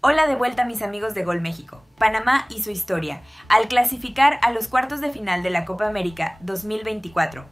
Hola de vuelta mis amigos de Gol México. Panamá y su historia, al clasificar a los cuartos de final de la Copa América 2024.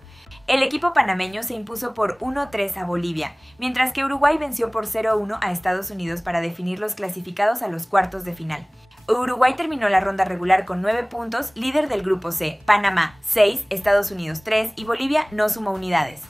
El equipo panameño se impuso por 1-3 a Bolivia, mientras que Uruguay venció por 0-1 a Estados Unidos para definir los clasificados a los cuartos de final. Uruguay terminó la ronda regular con 9 puntos, líder del grupo C, Panamá 6, Estados Unidos 3 y Bolivia no sumó unidades.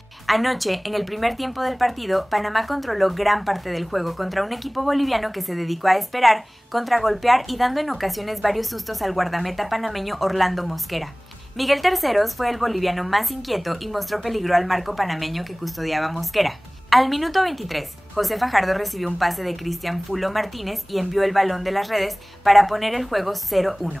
Anoche, en el primer tiempo del partido, Panamá controló gran parte del juego contra un equipo boliviano que se dedicó a esperar, contragolpear y dando en ocasiones varios sustos al guardameta panameño Orlando Mosquera. Miguel Terceros fue el boliviano más inquieto y mostró peligro al marco panameño que custodiaba Mosquera. Al minuto 23, José Fajardo recibió un pase de Cristian Fulo Martínez y envió el balón de las redes para poner el juego 0-1.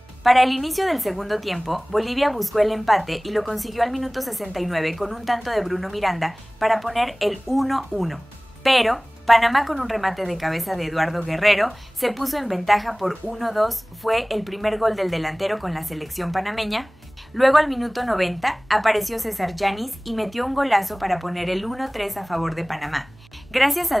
Para el inicio del segundo tiempo, Bolivia buscó el empate y lo consiguió al minuto 69 con un tanto de Bruno Miranda para poner el 1-1. Pero Panamá con un remate de cabeza de Eduardo Guerrero se puso en ventaja por 1-2, fue el primer gol del delantero con la selección panameña. Luego al minuto 90 apareció César Yanis y metió un golazo para poner el 1-3 a favor de Panamá. Gracias a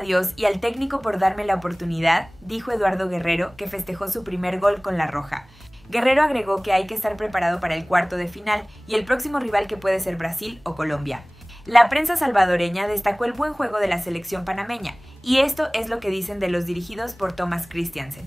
Dios y al técnico por darme la oportunidad, dijo Eduardo Guerrero, que festejó su primer gol con la roja. Guerrero agregó que hay que estar preparado para el cuarto de final y el próximo rival que puede ser Brasil o Colombia. La prensa salvadoreña destacó el buen juego de la selección panameña, y esto es lo que dicen de los dirigidos por Thomas Christiansen.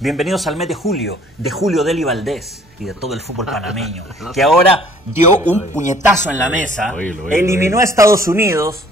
Bienvenidos al mes de julio, de Julio Deli Valdés y de todo el fútbol panameño, que ahora dio un puñetazo en la mesa, eliminó a Estados Unidos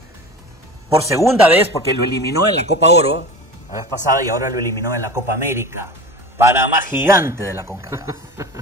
por segunda vez, porque lo eliminó en la Copa Oro la vez pasada y ahora lo eliminó en la Copa América. Panamá gigante de la CONCACAF.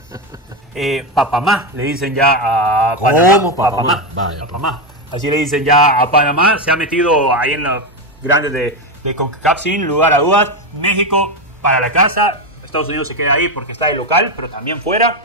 eh, papamá, le dicen ya a Panamá. Papamá? Papamá. Así le dicen ya a Panamá. Se ha metido ahí en los grandes de, de CONCACAF sin lugar a dudas. México para la casa. Estados Unidos se queda ahí porque está de local, pero también fuera.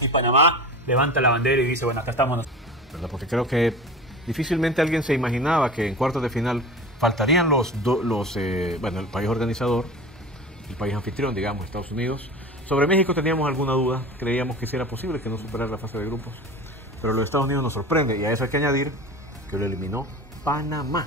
Y Panamá levanta la bandera y dice, bueno, acá estamos. ¿Verdad? Porque creo que difícilmente alguien se imaginaba que en cuartos de final faltarían los, los eh, bueno, el país organizador el país anfitrión, digamos, Estados Unidos. Sobre México teníamos alguna duda, creíamos que sí era posible que no superara la fase de grupos, pero los Estados Unidos nos sorprende y a eso hay que añadir que lo eliminó Panamá.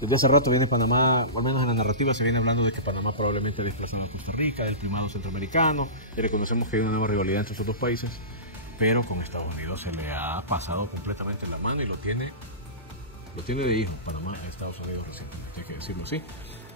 Desde hace rato viene Panamá, al menos en la narrativa se viene hablando de que Panamá probablemente desplazado a Costa Rica, del primado centroamericano, y reconocemos que hay una nueva rivalidad entre esos dos países, pero con Estados Unidos se le ha pasado completamente la mano y lo tiene, lo tiene de hijo Panamá a Estados Unidos recientemente, hay que decirlo así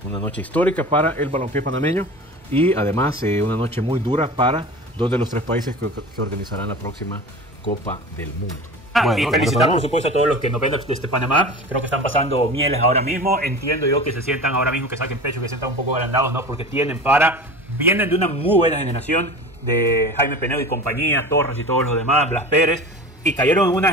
una noche histórica para el balompié panameño y además eh, una noche muy dura para dos de los tres países que, organizarán la próxima Copa del Mundo. Ah, y felicitar por supuesto a todos los que nos ven desde Panamá. Creo que están pasando mieles ahora mismo. Entiendo yo que se sientan ahora mismo, que saquen pecho, que se sientan un poco agrandados, ¿no? Porque tienen para. Vienen de una muy buena generación de Jaime Penedo y compañía, Torres y todos los demás, Blas Pérez. Y cayeron en una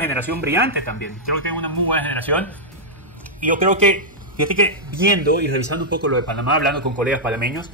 generación brillante también. Creo que tienen una muy buena generación. Y yo creo que Fíjate que viendo y revisando un poco lo de Panamá, hablando con colegas panameños,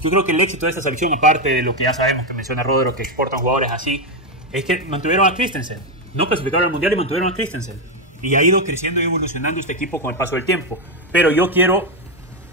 yo creo que el éxito de esta selección, aparte de lo que ya sabemos que menciona Rodro, que exportan jugadores así, es que mantuvieron a Christensen. No clasificaron al Mundial y mantuvieron a Christensen. Y ha ido creciendo y evolucionando este equipo con el paso del tiempo. Pero yo quiero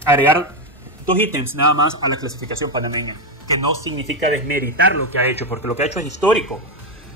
agregar dos ítems nada más a la clasificación panameña, que no significa desmeritar lo que ha hecho, porque lo que ha hecho es histórico.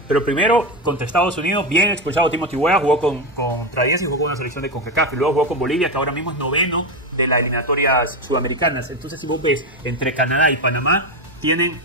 Pero primero, contra Estados Unidos, bien expulsado Timothy Weah, jugó con, contra 10 y jugó con una selección de CONCACAF. Y luego jugó con Bolivia, que ahora mismo es noveno de las eliminatorias sudamericanas. Entonces, si vos ves, entre Canadá y Panamá, tienen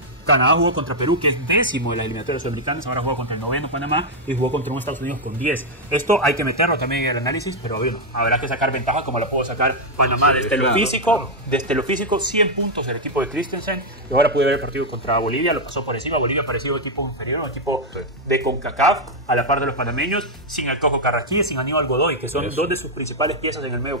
Canadá jugó contra Perú, que es décimo de las eliminatorias sudamericanas, ahora juega contra el noveno Panamá y jugó contra un Estados Unidos con 10. Esto hay que meterlo también en el análisis, pero bueno, habrá que sacar ventaja como la puedo sacar Panamá desde lo físico, desde lo físico 100 puntos el equipo de Christensen y ahora pude ver el partido contra Bolivia, lo pasó por encima, Bolivia parecido equipo inferior, un equipo de CONCACAF a la par de los panameños, sin el Cojo Carraquí, sin Aníbal Godoy, que son dos de sus principales piezas en el medio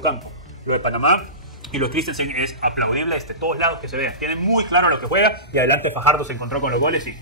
campo. Lo de Panamá y los Christensen es aplaudible desde todos lados que se vean. Tienen muy claro lo que juega y adelante Fajardo se encontró con los goles y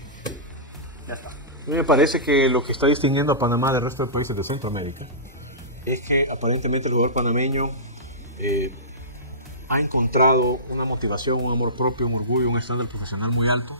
ya está. A mí me parece que lo que está distinguiendo a Panamá del resto de países de Centroamérica es que aparentemente el jugador panameño eh, ha encontrado una motivación, un amor propio, un orgullo, un estándar profesional muy alto.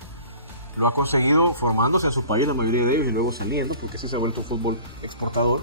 Lo ha conseguido formándose en su país, la mayoría de ellos, y luego saliendo, porque así se ha vuelto un fútbol exportador.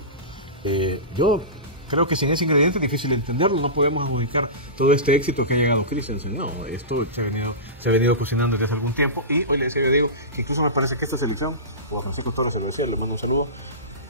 Eh, yo creo que sin ese ingrediente es difícil entenderlo. No podemos adjudicar todo este éxito que ha llegado Christensen. No, esto se ha, venido, se ha venido cocinando desde hace algún tiempo. Y hoy le decía yo digo que incluso me parece que esta selección, o a Francisco Torres se lo decía, le mando un saludo,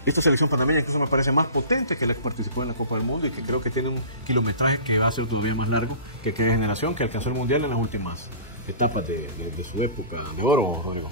esta selección panameña incluso me parece más potente que la que participó en la Copa del Mundo y que creo que tiene un kilometraje que va a ser todavía más largo que aquella generación que alcanzó el Mundial en las últimas etapas de, su época de oro.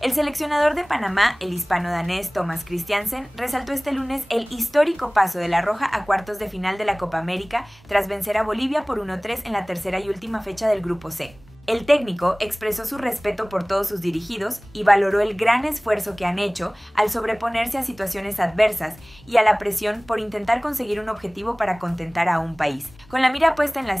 El seleccionador de Panamá, el hispano-danés Thomas Christiansen, resaltó este lunes el histórico paso de la Roja a cuartos de final de la Copa América tras vencer a Bolivia por 1-3 en la tercera y última fecha del Grupo C. El técnico expresó su respeto por todos sus dirigidos y valoró el gran esfuerzo que han hecho al sobreponerse a situaciones adversas y a la presión por intentar conseguir un objetivo para contentar a un país. Con la mira puesta en la,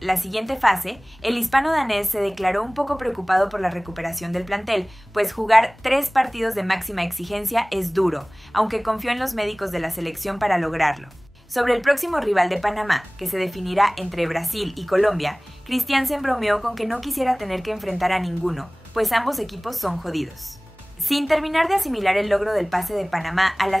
la siguiente fase, el hispano danés se declaró un poco preocupado por la recuperación del plantel, pues jugar tres partidos de máxima exigencia es duro, aunque confió en los médicos de la selección para lograrlo. Sobre el próximo rival de Panamá, que se definirá entre Brasil y Colombia, Christiansen bromeó con que no quisiera tener que enfrentar a ninguno, pues ambos equipos son jodidos. Sin terminar de asimilar el logro del pase de Panamá a la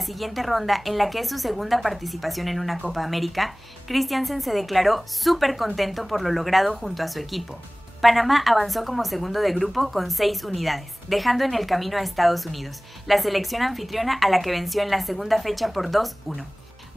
siguiente ronda, en la que es su segunda participación en una Copa América, Christiansen se declaró súper contento por lo logrado junto a su equipo. Panamá avanzó como segundo de grupo con seis unidades, dejando en el camino a Estados Unidos, la selección anfitriona a la que venció en la segunda fecha por 2-1.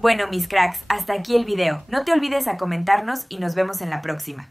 Bueno, mis cracks, hasta aquí el video. No te olvides a comentarnos y nos vemos en la próxima.